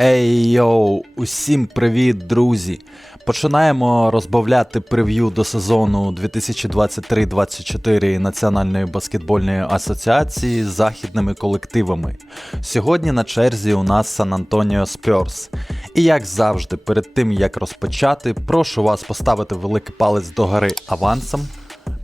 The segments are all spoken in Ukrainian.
Ей йоу, усім привіт, друзі! Починаємо розбавляти прев'ю до сезону 2023-24 Національної баскетбольної асоціації з західними колективами. Сьогодні на черзі у нас Сан Антоніо Спьорс. І як завжди, перед тим як розпочати, прошу вас поставити великий палець догори авансом.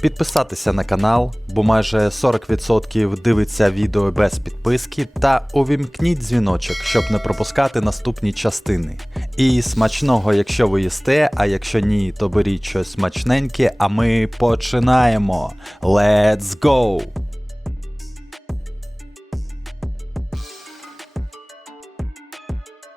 Підписатися на канал, бо майже 40% дивиться відео без підписки, та увімкніть дзвіночок, щоб не пропускати наступні частини. І смачного, якщо ви їсте, а якщо ні, то беріть щось смачненьке, а ми починаємо. Let's go!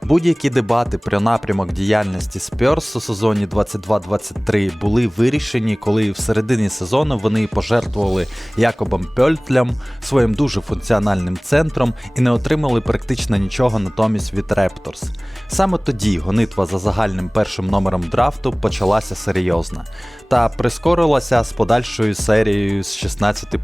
Будь-які дебати про напрямок діяльності Спьорс у сезоні 22-23 були вирішені, коли в середині сезону вони пожертвували Якобом Пьольтлям своїм дуже функціональним центром і не отримали практично нічого натомість від Репторс. Саме тоді гонитва за загальним першим номером драфту почалася серйозно та прискорилася з подальшою серією з 16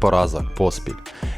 поразок поспіль.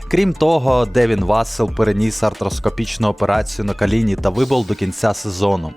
Крім того, Девін Вассел переніс артроскопічну операцію на коліні та вибол до кінця сезону.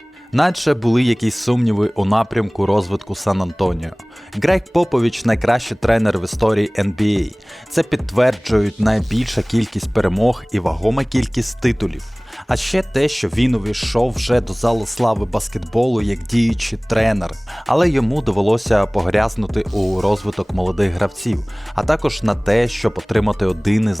Наче були якісь сумніви у напрямку розвитку Сан Антоніо. Грег Попович найкращий тренер в історії NBA. Це підтверджують найбільша кількість перемог і вагома кількість титулів. А ще те, що він увійшов вже до залу слави баскетболу як діючий тренер, але йому довелося погрязнути у розвиток молодих гравців, а також на те, щоб отримати один із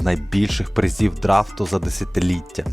найбільших призів драфту за десятиліття.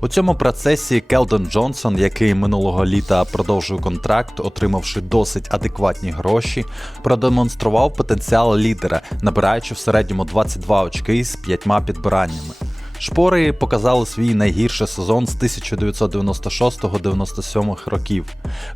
У цьому процесі Келдон Джонсон, який минулого літа продовжив контракт, отримавши досить адекватні гроші, продемонстрував потенціал лідера, набираючи в середньому 22 очки з п'ятьма підбираннями. Шпори показали свій найгірший сезон з 1996-97 років,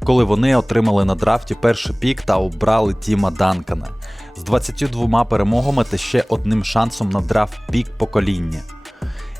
коли вони отримали на драфті перший пік та обрали Тіма Данкана з 22 перемогами та ще одним шансом на драфт пік покоління.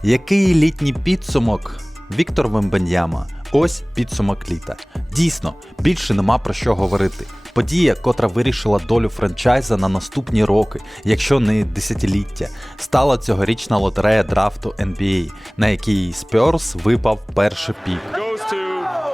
Який літній підсумок? Віктор Вембеньяма. Ось підсумок літа. Дійсно, більше нема про що говорити. Подія, котра вирішила долю франчайза на наступні роки, якщо не десятиліття, стала цьогорічна лотерея драфту NBA, на якій Спьорс випав перший пік. goes to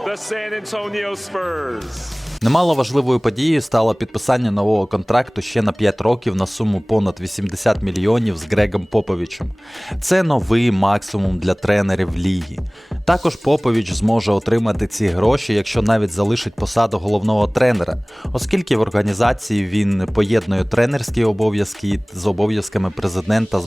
the San Antonio Spurs. Немало важливою подією стало підписання нового контракту ще на 5 років на суму понад 80 мільйонів з Грегом Поповичем. Це новий максимум для тренерів ліги. Також Попович зможе отримати ці гроші, якщо навіть залишить посаду головного тренера, оскільки в організації він поєднує тренерські обов'язки з обов'язками президента з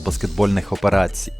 баскетбольних операцій.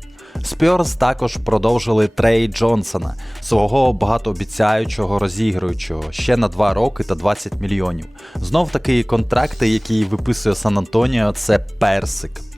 Спьорс також продовжили Трей Джонсона, свого багатообіцяючого розігруючого, ще на 2 роки та 20 мільйонів. Знов таки контракти, які виписує Сан Антоніо, це персик.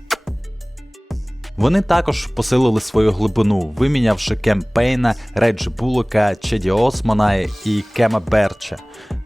Вони також посилили свою глибину, вимінявши Кем Пейна, Реджі Булока, Чеді Османа і Кема Берча.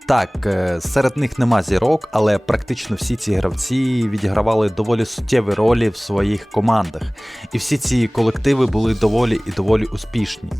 Так, е, серед них нема зірок, але практично всі ці гравці відігравали доволі суттєві ролі в своїх командах, і всі ці колективи були доволі і доволі успішні.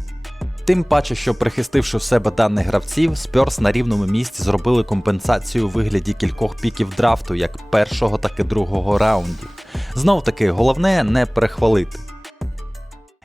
Тим паче, що прихистивши в себе даних гравців, Спьорс на рівному місці зробили компенсацію у вигляді кількох піків драфту, як першого, так і другого раундів. Знов таки, головне не перехвалити.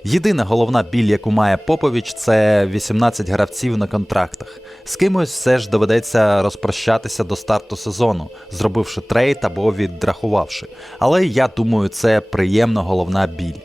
Єдина головна біль, яку має Попович, це 18 гравців на контрактах. З кимось все ж доведеться розпрощатися до старту сезону, зробивши трейд або відрахувавши. Але я думаю, це приємна головна біль.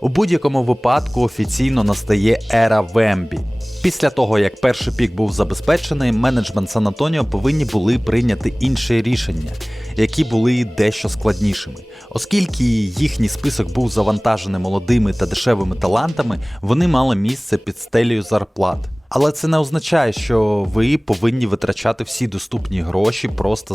У будь-якому випадку офіційно настає ера Вембі. Після того, як перший пік був забезпечений, менеджмент Сан Антоніо повинні були прийняти інші рішення, які були дещо складнішими. Оскільки їхній список був завантажений молодими та дешевими талантами, вони мали місце під стелею зарплат. Але це не означає, що ви повинні витрачати всі доступні гроші просто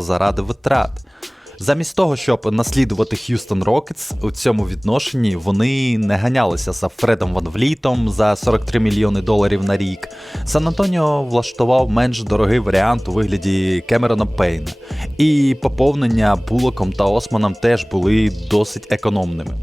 заради витрат. Замість того, щоб наслідувати Х'юстон Рокетс у цьому відношенні, вони не ганялися за Фредом Ван Влітом за 43 мільйони доларів на рік. Сан Антоніо влаштував менш дорогий варіант у вигляді Кемерона Пейна, і поповнення Булоком та Османом теж були досить економними.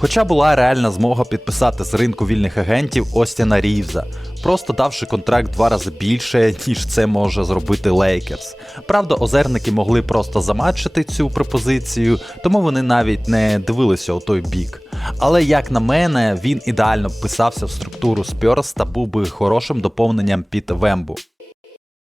Хоча була реальна змога підписати з ринку вільних агентів Остіна Рівза, просто давши контракт два рази більше, ніж це може зробити Лейкерс. Правда, озерники могли просто замачити цю пропозицію, тому вони навіть не дивилися у той бік. Але як на мене, він ідеально вписався в структуру Спьорс та був би хорошим доповненням під Вембу.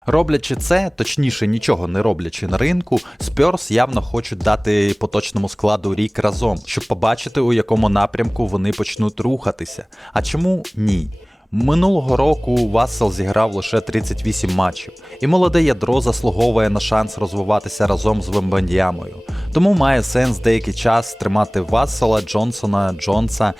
Роблячи це, точніше нічого не роблячи на ринку, Спьорс явно хочуть дати поточному складу рік разом, щоб побачити, у якому напрямку вони почнуть рухатися. А чому ні? Минулого року Вассел зіграв лише 38 матчів, і молоде ядро заслуговує на шанс розвиватися разом з Вембандіамою. Тому має сенс деякий час тримати Вассела, Джонсона, Джонса,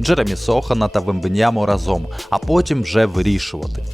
Джеремі Сохана та Вембеняму разом, а потім вже вирішувати.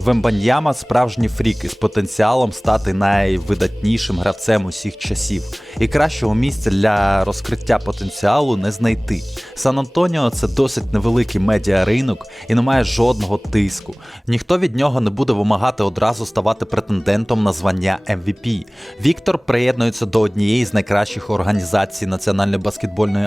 Вембаньяма справжній фрік із потенціалом стати найвидатнішим гравцем усіх часів, і кращого місця для розкриття потенціалу не знайти. Сан Антоніо це досить невеликий медіаринок і не має жодного тиску. Ніхто від нього не буде вимагати одразу ставати претендентом на звання MVP. Віктор приєднується до однієї з найкращих організацій Національної баскетбольної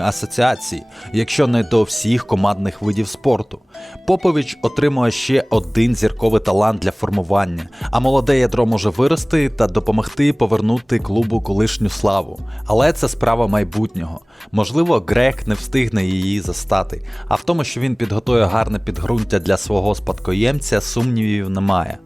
асоціації, якщо не до всіх командних видів спорту. Попович отримує ще один зірковий талант для формування, а молоде ядро може вирости та допомогти повернути клубу колишню славу. Але це справа майбутнього. Можливо, Грег не встигне її застати, а в тому, що він підготує гарне підґрунтя для свого спадкоємця, сумнівів немає.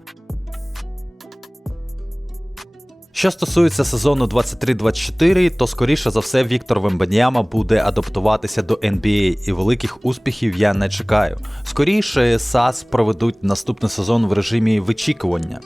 Що стосується сезону 23-24, то скоріше за все Віктор Вембаньяма буде адаптуватися до NBA і великих успіхів я не чекаю. Скоріше САС проведуть наступний сезон в режимі вичікування.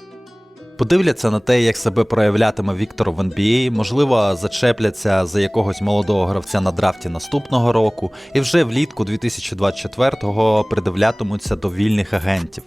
Подивляться на те, як себе проявлятиме Віктор в NBA, можливо, зачепляться за якогось молодого гравця на драфті наступного року, і вже влітку 2024-го придивлятимуться до вільних агентів.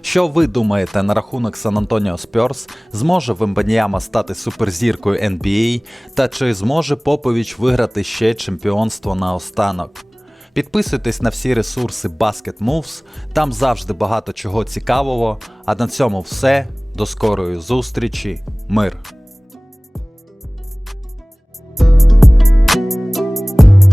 Що ви думаєте на рахунок Сан Антоніо Спьорс? Зможе Вембаньяма стати суперзіркою NBA? Та чи зможе Попович виграти ще чемпіонство наостанок? Підписуйтесь на всі ресурси Basket Moves, там завжди багато чого цікавого. А на цьому все. До скорої зустрічі, мир!